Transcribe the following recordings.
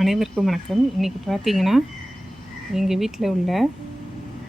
அனைவருக்கும் வணக்கம். இன்றைக்கி பார்த்தீங்கன்னா எங்கள் வீட்டில் உள்ள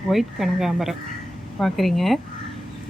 ஒயிட் கனகாம்பரம். பார்க்குறீங்க.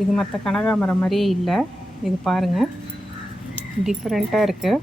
இது மற்ற கனகாம்பரம் மாதிரியே இல்லை. இது பாருங்கள் டிஃப்ரெண்ட்டாக இருக்குது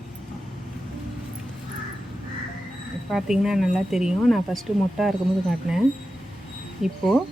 பார்த்தீங்கன்னா நல்லா தெரியும். நான் ஃபஸ்ட்டு மொட்டாக இருக்கும்போது காட்டினேன். இப்போது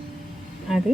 அது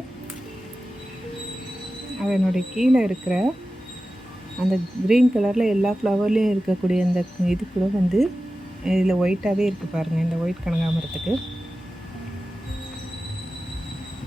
அதனுடைய கீழே இருக்கிற அந்த க்ரீன் கலரில் எல்லா ஃப்ளவர்லேயும் இருக்கக்கூடிய அந்த இது கூட வந்து இதில் ஒயிட்டாகவே இருக்குது பாருங்கள் இந்த ஒயிட் கனகாமரத்துக்கு.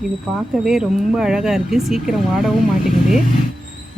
இது பார்க்கவே ரொம்ப அழகாக இருக்குது சீக்கிரம் வாடவும் மாட்டேங்குது.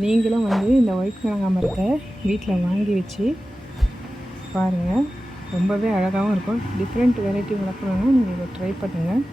நீங்களும் வந்து இந்த ஒயிட் கனகாமரத்தை வீட்டில் வாங்கி வச்சு பாருங்கள் ரொம்பவே அழகாகவும் இருக்கும். டிஃப்ரெண்ட் வெரைட்டி வளர்க்கணும்னா நீங்கள் இதை ட்ரை பண்ணுங்கள்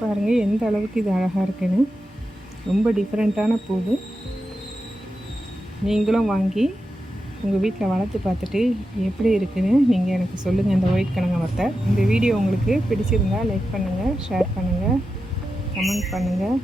பாருங்கள் எந்த அளவுக்கு இது அழகாக இருக்குன்னு. ரொம்ப டிஃப்ரெண்ட்டான பூவு. நீங்களும் வாங்கி உங்கள் வீட்டில் வளர்த்து பார்த்துட்டு எப்படி இருக்குன்னு நீங்கள் எனக்கு சொல்லுங்கள் இந்த ஒயிட் கனகாமரத்தை இந்த வீடியோ உங்களுக்கு பிடிச்சிருந்தா லைக் பண்ணுங்கள் ஷேர் பண்ணுங்கள் கமெண்ட் பண்ணுங்கள்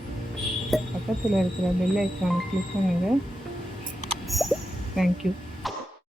பக்கத்தில் இருக்கிற பெல் ஐக்கானை கிளிக் பண்ணுங்கள் தேங்க்யூ